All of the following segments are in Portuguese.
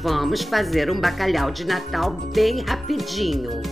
vamos fazer um bacalhau de Natal bem rapidinho.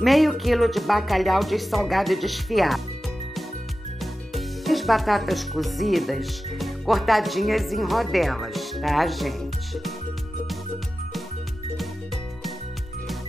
Meio quilo de bacalhau dessalgado e desfiado. As batatas cozidas cortadinhas em rodelas, tá, gente?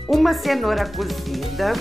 Uma cenoura cozida,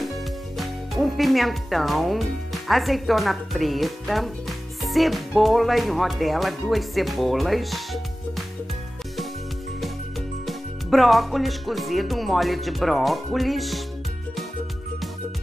um pimentão, azeitona preta, cebola em rodela, duas cebolas, brócolis cozido, um molho de brócolis.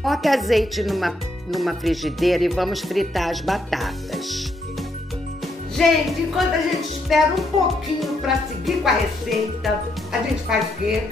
Coloque azeite numa, numa frigideira e vamos fritar as batatas. Gente, enquanto a gente espera um pouquinho para seguir com a receita, a gente faz o quê?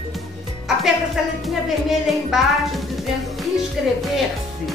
Aperta essa letrinha vermelha aí embaixo dizendo inscrever-se.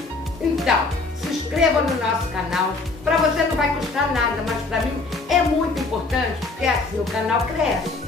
Então, se inscreva no nosso canal. Para você não vai custar nada, mas para mim é muito importante porque assim o canal cresce.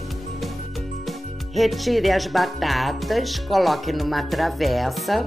Retire as batatas, coloque numa travessa.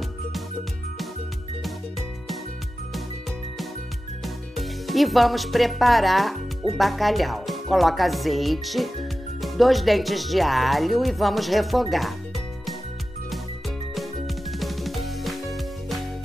E vamos preparar o bacalhau. Coloca azeite, dois dentes de alho e vamos refogar.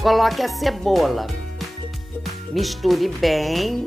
Coloque a cebola. Misture bem.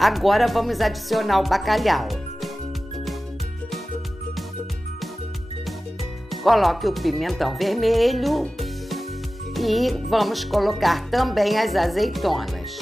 Agora vamos adicionar o bacalhau. Coloque o pimentão vermelho e vamos colocar também as azeitonas.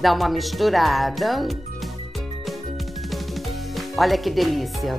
Dá uma misturada. Olha que delícia.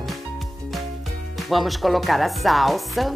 Vamos colocar a salsa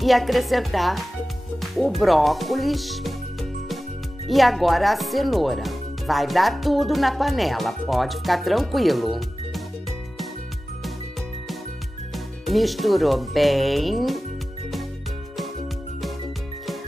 e acrescentar o brócolis e agora a cenoura. Vai dar tudo na panela, pode ficar tranquilo. Misturou bem.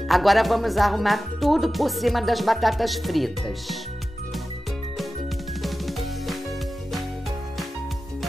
Agora vamos arrumar tudo por cima das batatas fritas.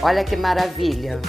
Olha que maravilha.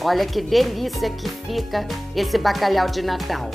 Olha que delícia que fica esse bacalhau de Natal.